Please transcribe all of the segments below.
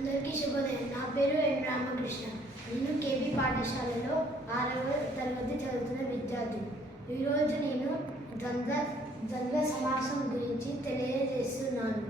అందరికీ శుభోదయం. నా పేరు ఎన్ రామకృష్ణ. నేను కేబీ పాఠశాలలో ఆరవ తరగతి చదువుతున్న విద్యార్థి ఈరోజు నేను ద్వంద్వ ద్వంద్వ సమాసం గురించి తెలియజేస్తున్నాను.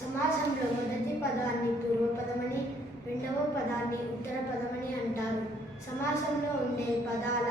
సమాసంలో మొదటి పదాన్ని పూర్వపదమని రెండవ పదాన్ని ఉత్తర పదమని అంటారు. సమాసంలో ఉండే పదాల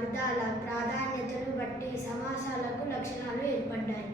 అర్థాల ప్రాధాన్యతను బట్టి సమాసాలకు లక్షణాలు ఏర్పడ్డాయి.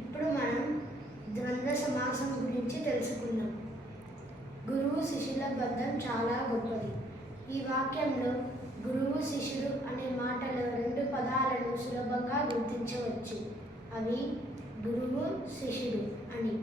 ఇప్పుడు మనం ద్వంద్వ సమాసం గురించి తెలుసుకుందాం. గురువు బంధం చాలా గొప్పది. ఈ వాక్యంలో గురువు శిష్యుడు అనే మాటలో రెండు పదాలను సులభంగా గుర్తించవచ్చు. అవి గురువు శిష్యుడు అని.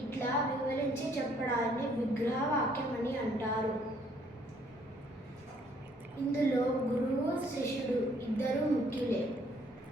ఇట్లా వివరించి చెప్పడాన్ని విగ్రహ వాక్యం అని అంటారు. ఇందులో గురువు శిష్యుడు ఇద్దరు ముఖ్యులే.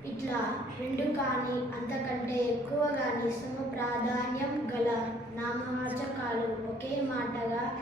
ఇట్లా రెండు కానీ అంతకంటే ఎక్కువ కానీ సమ ప్రాధాన్యం గల నామవాచకాలు ఒకే మాటగా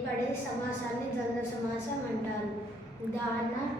ఏర్పడే సమాసాన్ని ద్వంద్వ సమాసం అంటారు. ఉదాహరణ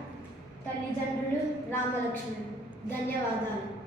తల్లిదండ్రులు రామలక్ష్మణ్. ధన్యవాదాలు.